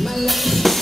My life.